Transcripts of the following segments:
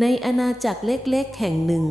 ในอาณาจักรเล็กๆ แห่งหนึ่ง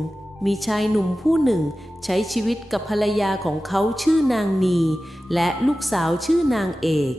มีชายหนุ่มผู้หนึ่ง ใช้ชีวิตกับภรรยาของเขาชื่อนางนี และลูกสาวชื่อนางเอก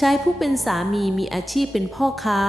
ชายผู้เป็นสามีมีอาชีพเป็นพ่อค้า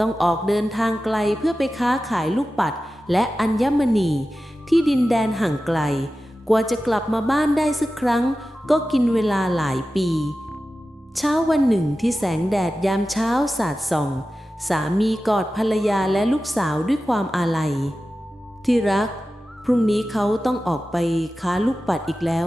ต้องออกเดินทางไกลเพื่อไปค้าขายลูกปัด และอัญมณี ที่ดินแดนห่างไกล กว่าจะกลับมาบ้านได้สักครั้ง ก็กินเวลาหลายปี เช้าวันหนึ่งที่แสงแดดยามเช้าสาดส่อง สามีกอดภรรยาและลูกสาวด้วยความอาลัย ที่รัก พรุ่งนี้เขาต้องออกไปค้าลูกปัดอีกแล้ว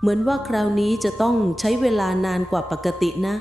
เหมือนว่าคราวนี้จะต้องใช้เวลานานกว่าปกตินะ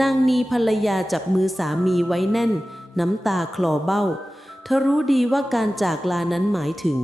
นางนีภรรยาจับมือสามีไว้แน่น น้ำตาคลอเบ้า เธอรู้ดีว่าการจากลานั้นหมายถึง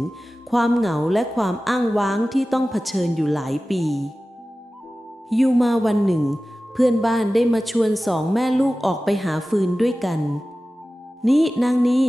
ความเหงาและความอ้างว้างที่ต้องเผชิญอยู่หลายปี อยู่มาวันหนึ่ง เพื่อนบ้านได้มาชวนสองแม่ลูกออกไปหาฟืนด้วยกัน นี่นางนี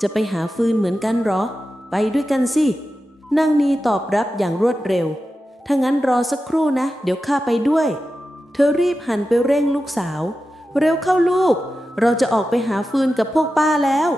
จะไปหาฟืนเหมือนกันหรอ ไปด้วยกันสิ นางนีตอบรับอย่างรวดเร็ว ถ้างั้นรอสักครู่นะ เดี๋ยวข้าไปด้วย เธอรีบหันไปเร่งลูกสาว เร็วเข้าลูก เราจะออกไปหาฟืนกับพวกป้าแล้ว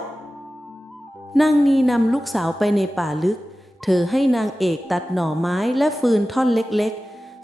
นางนีนำลูกสาวไปในป่าลึก เธอให้นางเอกตัดหน่อไม้และฟืนท่อนเล็ก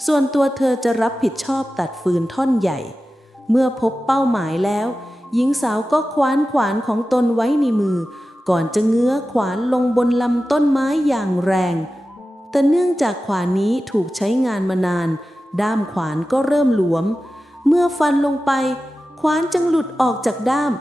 ส่วนตัวเธอจะรับผิดชอบตัดฟืนท่อนใหญ่ เมื่อพบเป้าหมายแล้ว หญิงสาวก็คว้านขวานของตนไว้ในมือ ก่อนจะเงื้อขวานลงบนลำต้นไม้อย่างแรง แต่เนื่องจากขวานนี้ถูกใช้งานมานาน ด้ามขวานก็เริ่มหลวม เมื่อฟันลงไป ขวานจึงหลุดออกจากด้าม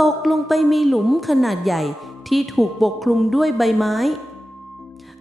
ตกลงไปมีหลุมขนาดใหญ่ที่ถูกปกคลุมด้วยใบไม้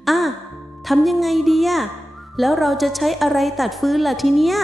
อะทำยังไงดีอะ แล้วเราจะใช้อะไรตัดฟืนล่ะทีเนี้ย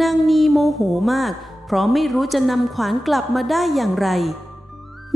นางนีโมโหมาก เพราะไม่รู้จะนำขวานกลับมาได้อย่างไร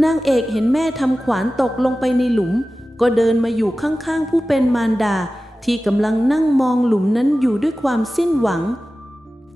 นางเอกเห็นแม่ทำขวานตกลงไปในหลุม ก็เดินมาอยู่ข้างๆผู้เป็นมารดา ที่กำลังนั่งมองหลุมนั้นอยู่ด้วยความสิ้นหวัง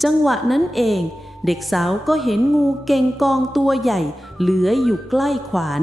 จังหวะนั้นเอง เด็กสาวก็เห็นงูเก่งกองตัวใหญ่ เหลืออยู่ใกล้ขวาน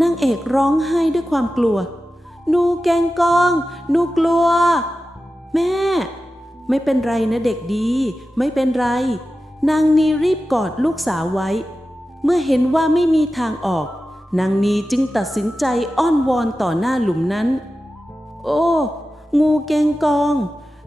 นางเอกร้องไห้ด้วยความกลัวหนูแกงกองหนูกลัว แม่ ไม่เป็นไรนะเด็กดี ไม่เป็นไร นางนีรีบกอดลูกสาวไว้ เมื่อเห็นว่าไม่มีทางออก นางนีจึงตัดสินใจอ้อนวอนต่อหน้าหลุมนั้น โอ้ งูแกงกอง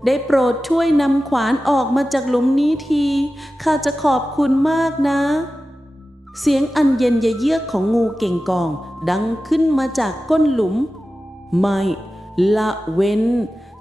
ได้โปรดช่วยนำขวานออกมาจากหลุมนี้ที ข้าจะขอบคุณมากนะเสียงอันเย็นยะเยือกของงูเก่งกอง ดังขึ้นมาจากก้นหลุม ไม่ละเว้น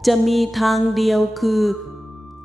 จะมีทางเดียวคือ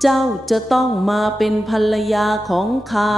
เจ้าจะต้องมาเป็นภรรยาของข้า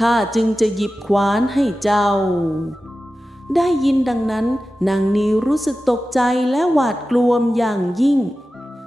ข้าจึงจะหยิบขวานให้เจ้า ได้ยินดังนั้นนางนีรู้สึกตกใจและหวาดกลัวอย่างยิ่ง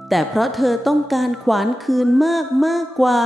แต่เพราะเธอต้องการขวานคืนมากมากกว่า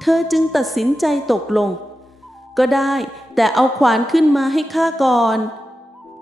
เธอจึงตัดสินใจตกลง ก็ได้ แต่เอาขวานขึ้นมาให้ข้าก่อน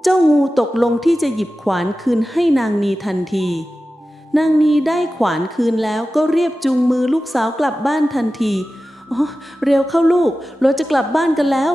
เจ้างูตกลงที่จะหยิบขวานคืนให้นางนีทันที นางนีได้ขวานคืนแล้วก็เรียบจูงมือลูกสาวกลับบ้านทันทีอ๋อเร็วเข้าลูก เราจะกลับบ้านกันแล้ว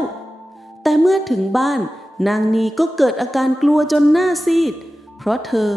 แต่เมื่อถึงบ้าน นางนีก็เกิดอาการกลัวจนหน้าซีด เพราะเธอ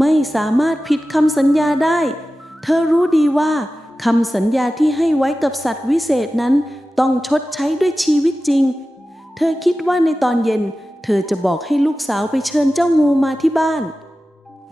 ไม่สามารถผิดคำสัญญาได้ เธอรู้ดีว่าคำสัญญาที่ให้ไว้กับสัตว์วิเศษนั้นต้องชดใช้ด้วยชีวิตจริง เธอคิดว่าในตอนเย็น เธอจะบอกให้ลูกสาวไปเชิญเจ้างูมาที่บ้าน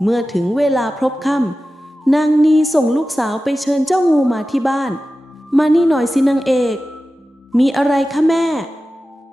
เมื่อถึงเวลาพบค่ำนางนีส่งลูกสาวไปเชิญเจ้างูมาที่บ้าน มานี่หน่อยสินางเอก มีอะไรคะแม่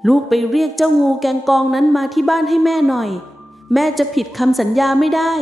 ลูกไปเรียกเจ้างูแกงกองนั้นมาที่บ้านให้แม่หน่อย แม่จะผิดคำสัญญาไม่ได้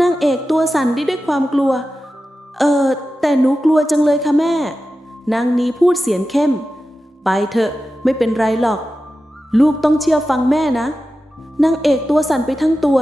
นางเอกตัวสั่นได้ด้วยความกลัว เออแต่หนูกลัวจังเลยค่ะแม่ นางนีพูดเสียงเข้ม ไปเถอะไม่เป็นไรหรอก ลูกต้องเชื่อฟังแม่นะ นางเอกตัวสั่นไปทั้งตัว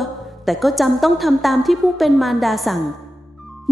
แต่ก็จำต้องทำตามที่ผู้เป็นมารดาสั่ง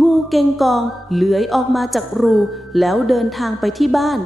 งูเกงกองเลื้อยออกมาจากรูแล้วเดินทางไปที่บ้าน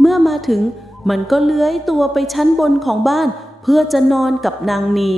เมื่อมาถึงมันก็เลื้อยตัวไปชั้นบนของบ้าน เพื่อจะนอนกับนางนี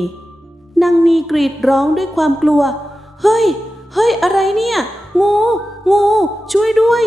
นางนีกรีดร้องด้วยความกลัว เฮ้ย เฮ้ย อะไรเนี่ย งู งู ช่วยด้วย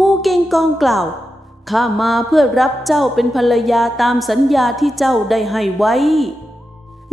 งูเกงกองกล่าว ข้ามาเพื่อรับเจ้าเป็นภรรยาตามสัญญาที่เจ้าได้ให้ไว้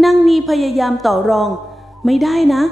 นางนีพยายามต่อรอง ไม่ได้นะ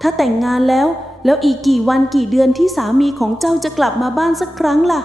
ถ้าแต่งงานแล้ว แล้วอีกกี่วันกี่เดือนที่สามีของเจ้าจะกลับมาบ้านสักครั้งล่ะ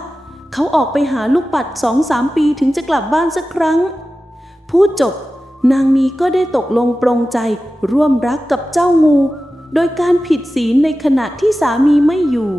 เขาออกไปหาลูกปัดสองสามปีถึงจะกลับบ้านสักครั้ง พูดจบ นางนีก็ได้ตกลงปรงใจ ร่วมรักกับเจ้างู โดยการผิดศีลในขณะที่สามีไม่อยู่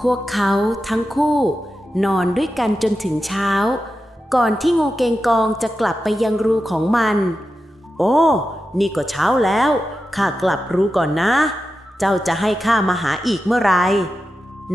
พวกเขาทั้งคู่ นอนด้วยกันจนถึงเช้า ก่อนที่งูเกงกองจะกลับไปยังรูของมัน โอ้ นี่ก็เช้าแล้ว ข้ากลับรู้ก่อนนะ เจ้าจะให้ข้ามาหาอีกเมื่อไหร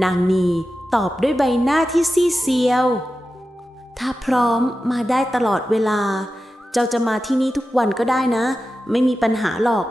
นางนีตอบด้วยใบหน้าที่ซีเซียว ถ้าพร้อมมาได้ตลอดเวลา เจ้าจะมาที่นี่ทุกวันก็ได้นะ ไม่มีปัญหาหรอก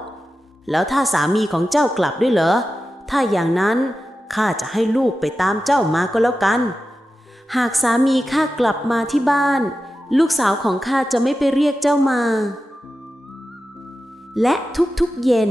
แล้วถ้าสามีของเจ้ากลับด้วยเหรอ ถ้าอย่างนั้นข้าจะให้ลูกไปตามเจ้ามาก็แล้วกัน หากสามีข้ากลับมาที่บ้าน ลูกสาวของข้าจะไม่ไปเรียกเจ้ามา และทุกๆเย็น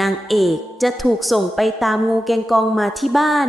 นางเอกจะถูกส่งไปตามงูแกงกองมาที่บ้าน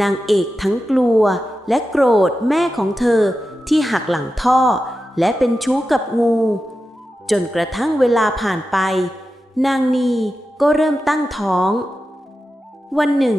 นางเอกทั้งกลัวและโกรธแม่ของเธอที่หักหลังท่อ และเป็นชู้กับงู จนกระทั่งเวลาผ่านไป นางนีก็เริ่มตั้งท้อง วันหนึ่ง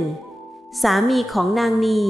สามีของนางนี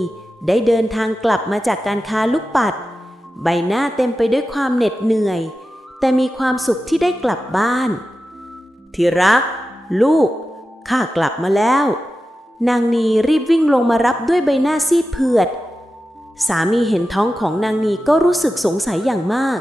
ได้เดินทางกลับมาจากการค้าลูกปัด ใบหน้าเต็มไปด้วยความเหน็ดเหนื่อย แต่มีความสุขที่ได้กลับบ้าน ที่รัก ลูก ข้ากลับมาแล้ว นางนีรีบวิ่งลงมารับด้วยใบหน้าซีดเผือด สามีเห็นท้องของนางนีก็รู้สึกสงสัยอย่างมาก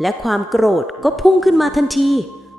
และความโกรธก็พุ่งขึ้นมาทันที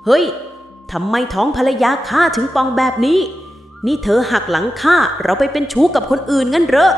เฮ้ยทำไมท้องภรรยาข้าถึงปองแบบนี้ นี่เธอหักหลังข้าเราไปเป็นชู้กับคนอื่นงั้นเหรอ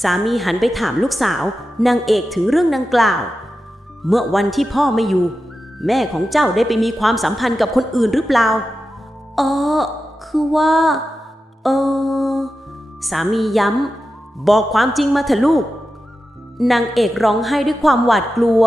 สามีหันไปถามลูกสาว นางเอกถึงเรื่องดังกล่าว เมื่อวันที่พ่อไม่อยู่ แม่ของเจ้าได้ไปมีความสัมพันธ์กับคนอื่นหรือเปล่าเออคือว่า เออ สามีย้ำ บอกความจริงมาเถอะลูก นางเอกร้องไห้ด้วยความหวาดกลัว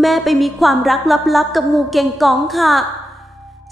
แม่ไปมีความรักลับๆ กับงูเกงกองค่ะ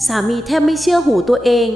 สามีแทบไม่เชื่อหูตัวเอง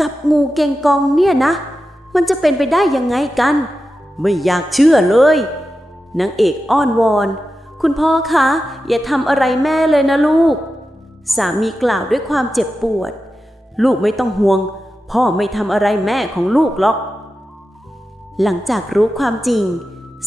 กับงูเกงกองเนี่ยนะ มันจะเป็นไปได้ยังไงกัน ไม่อยากเชื่อเลย นางเอกอ้อนวอน คุณพ่อคะ อย่าทำอะไรแม่เลยนะลูก สามีกล่าวด้วยความเจ็บปวด ลูกไม่ต้องห่วง พ่อไม่ทำอะไรแม่ของลูกหรอก หลังจากรู้ความจริง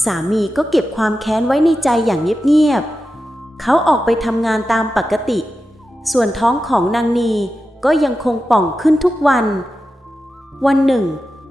สามีก็เก็บความแค้นไว้ในใจอย่างเงียบๆเขาออกไปทำงานตามปกติ ส่วนท้องของนางนีก็ยังคงป่องขึ้นทุกวัน วันหนึ่ง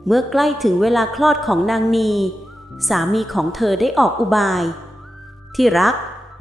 เมื่อใกล้ถึงเวลาคลอดของนางนี สามีของเธอได้ออกอุบาย ที่รัก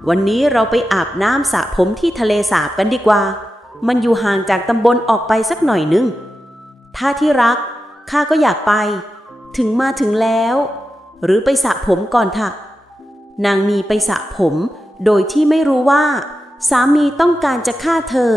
วันนี้เราไปอาบน้ำสระผมที่ทะเลสาบกันดีกว่า มันอยู่ห่างจากตำบลออกไปสักหน่อยนึง ถ้าที่รัก ข้าก็อยากไป ถึงมาถึงแล้ว หรือไปสระผมก่อนเถอะนางนีไปสระผม โดยที่ไม่รู้ว่า สามีต้องการจะฆ่าเธอ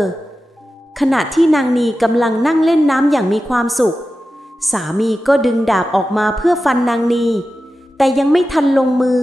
ขณะที่นางนีกำลังนั่งเล่นน้ำอย่างมีความสุข สามีก็ดึงดาบออกมาเพื่อฟันนางนี แต่ยังไม่ทันลงมือ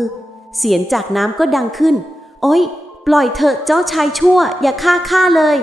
เสียงจากน้ำก็ดังขึ้น โอ๊ยปล่อยเถอะเจ้าชายชั่ว อย่าฆ่าข้าเลย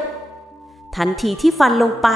ทันทีที่ฟันลงไป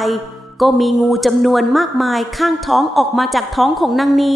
ก็มีงูจำนวนมากมายข้างท้องออกมาจากท้องของนางนี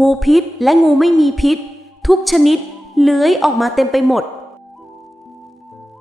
งูพิษและงูไม่มีพิษ ทุกชนิดเลื้อยออกมาเต็มไปหมด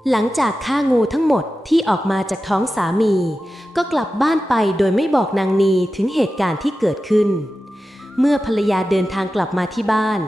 หลังจากฆ่างูทั้งหมดที่ออกมาจากท้องสามี ก็กลับบ้านไปโดยไม่บอกนางนีถึงเหตุการณ์ที่เกิดขึ้นเมื่อภรรยาเดินทางกลับมาที่บ้าน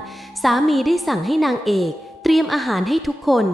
สามีได้สั่งให้นางเอกเตรียมอาหารให้ทุกคน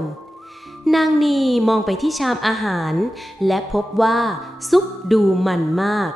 นางนีมองไปที่ชามอาหาร และพบว่าซุปดูมันมาก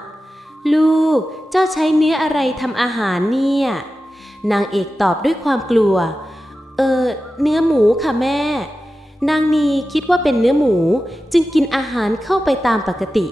ลูก เจ้าใช้เนื้ออะไรทำอาหารเนี่ย นางเอกตอบด้วยความกลัว เออ เนื้อหมูค่ะแม่ นางนีคิดว่าเป็นเนื้อหมูจึงกินอาหารเข้าไปตามปกติ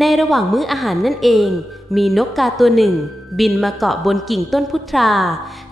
ในระหว่างมื้ออาหารนั่นเอง มีนกกาตัวหนึ่ง บินมาเกาะบนกิ่งต้นพุทรา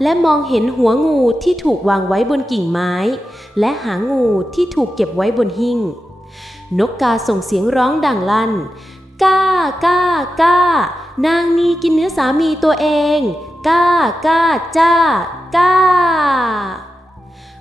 และมองเห็นหัวงูที่ถูกวางไว้บนกิ่งไม้ และหางงูที่ถูกเก็บไว้บนหิ้ง นกกาส่งเสียงร้องดังลั่น ก้า ก้า ก้า นางนีกินเนื้อสามีตัวเอง ก้า ก้า จ้า ก้า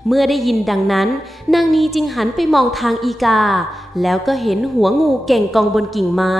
เมื่อได้ยินดังนั้น นางนีจึงหันไปมองทางอีกา แล้วก็เห็นหัวงูเก่งกองบนกิ่งไม้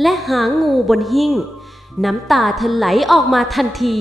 และหางงูบนหิ้ง น้ำตาเธอไหลออกมาทันที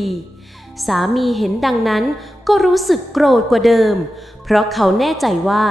สามีเห็นดังนั้นก็รู้สึกโกรธกว่าเดิม เพราะเขาแน่ใจว่า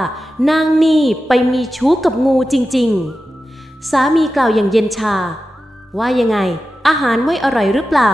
นางนีไปมีชู้กับงูจริง ๆ สามีกล่าวอย่างเย็นชา ว่ายังไง อาหารไม่อร่อยหรือเปล่า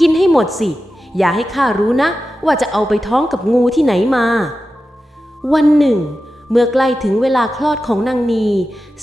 กินให้หมดสิ อย่าให้ข้ารู้นะ ว่าจะเอาไปท้องกับงูที่ไหนมา วันหนึ่ง เมื่อใกล้ถึงเวลาคลอดของนางนี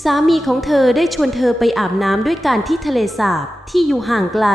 สามีของเธอได้ชวนเธอไปอาบน้ำด้วยการที่ทะเลสาบที่อยู่ห่างไกล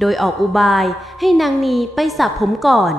โดยออกอุบายให้นางนีไปสระผมก่อน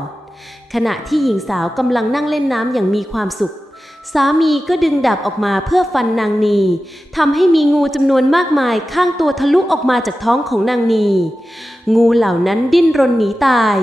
ขณะที่หญิงสาวกำลังนั่งเล่นน้ำอย่างมีความสุข สามีก็ดึงดาบออกมาเพื่อฟันนางนีทำให้มีงูจำนวนมากมายข้างตัวทะลุออกมาจากท้องของนางนี งูเหล่านั้นดิ้นรนหนีตาย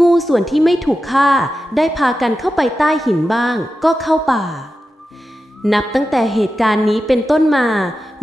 งูส่วนที่ไม่ถูกฆ่าได้พากันเข้าไปใต้หินบ้าง ก็เข้าป่า นับตั้งแต่เหตุการณ์นี้เป็นต้นมา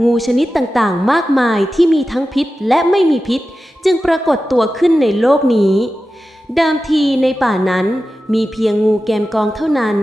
งูชนิดต่างๆ มากมายที่มีทั้งพิษและไม่มีพิษ จึงปรากฏตัวขึ้นในโลกนี้ เดิมทีในป่านั้นมีเพียงงูแกมกองเท่านั้น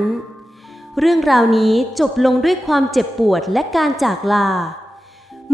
เรื่องราวนี้จบลงด้วยความเจ็บปวดและการจากลา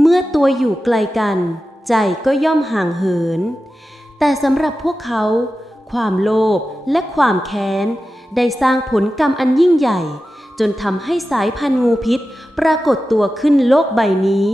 เมื่อตัวอยู่ไกลกัน ใจก็ย่อมห่างเหิน แต่สำหรับพวกเขา ความโลภและความแค้น ได้สร้างผลกรรมอันยิ่งใหญ่ จนทำให้สายพันธุ์งูพิษ ปรากฏตัวขึ้นโลกใบนี้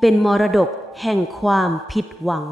เป็นมรดกแห่งความผิดหวัง